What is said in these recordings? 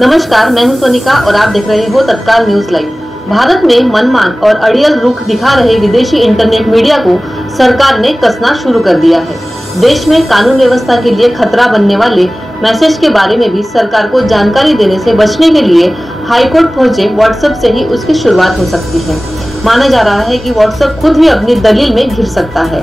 नमस्कार, मैं हूँ सोनिका और आप देख रहे हो तत्काल न्यूज़ लाइव। भारत में मनमान और अड़ियल रुख दिखा रहे विदेशी इंटरनेट मीडिया को सरकार ने कसना शुरू कर दिया है। देश में कानून व्यवस्था के लिए खतरा बनने वाले मैसेज के बारे में भी सरकार को जानकारी देने से बचने के लिए हाईकोर्ट पहुँचे व्हाट्सएप से ही उसकी शुरुआत हो सकती है। माना जा रहा है कि व्हाट्सएप खुद भी अपनी दलील में घिर सकता है।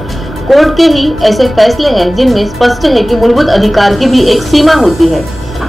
कोर्ट के ही ऐसे फैसले हैं जिनमें स्पष्ट है कि मूलभूत अधिकार की भी एक सीमा होती है।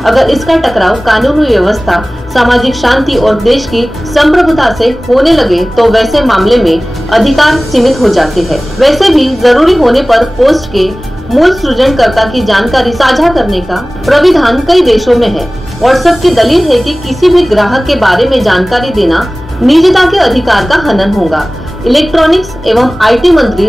अगर इसका टकराव कानूनी व्यवस्था, सामाजिक शांति और देश की संप्रभुता से होने लगे तो वैसे मामले में अधिकार सीमित हो जाते हैं। वैसे भी ज़रूरी होने पर पोस्ट के मूल सृजनकर्ता की जानकारी साझा करने का प्रविधान कई देशों में है। व्हाट्सएप की दलील है कि किसी भी ग्राहक के बारे में जानकारी देना निजता के अधिकार का हनन होगा। इलेक्ट्रॉनिक्स एवं आईटी मंत्री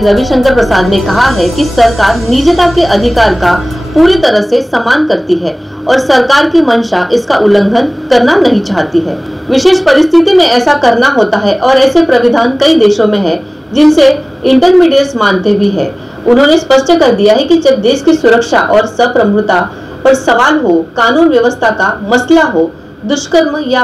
रविशंकर प्रसाद ने कहा है कि सरकार निजता के अधिकार का पूरी तरह से समान करती है और सरकार की मंशा इसका उल्लंघन करना नहीं चाहती है। विशेष परिस्थिति में ऐसा करना होता है और ऐसे प्रविधान कई देशों में है जिनसे इंटरमीडिएट मानते भी है। उन्होंने स्पष्ट कर दिया है कि जब देश की सुरक्षा और सप्रभुता पर सवाल हो, कानून व्यवस्था का मसला हो दुष्कर्म या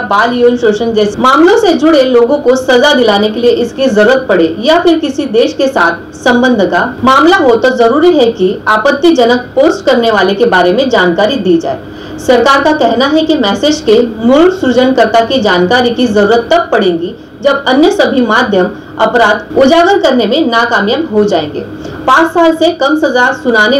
बाल यौन शोषण जैसे मामलों से जुड़े लोगों को सजा दिलाने के लिए इसकी ज़रूरत पड़े या फिर किसी देश के साथ संबंध का मामला हो तो ज़रूरी है कि आपत्तिजनक पोस्ट करने वाले के बारे में जानकारी दी जाए। सरकार का कहना है कि मैसेज के मूल सृजनकर्ता की जानकारी की ज़रूरत तब पड़ेगी जब अन्य सभी माध्यम अपराध उजागर करने में नाकामयाब हो जाएँगे। पाँच साल से कम सजा सुनाने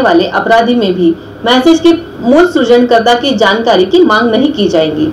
वाले अपराधी में भी मैसेज के मूल सृजनकर्ता की जानकारी की मांग नहीं की जाएगी।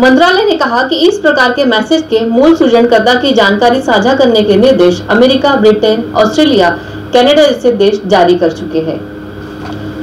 मंत्रालय ने कहा कि इस प्रकार के मैसेज के मूल सृजनकर्ता की जानकारी साझा करने के निर्देश अमेरिका, ब्रिटेन, ऑस्ट्रेलिया, कनाडा जैसे देश जारी कर चुके हैं।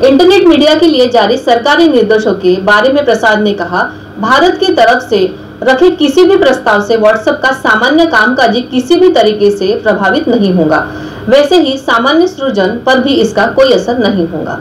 इंटरनेट मीडिया के लिए जारी सरकारी निर्देशों के बारे में प्रसाद ने कहा, भारत की तरफ़ से रखे किसी भी प्रस्ताव से व्हाट्सएप का सामान्य कामकाजी किसी भी तरीके से प्रभावित नहीं होगा। वैसे ही सामान्य सृजन पर भी इसका कोई असर नहीं होगा।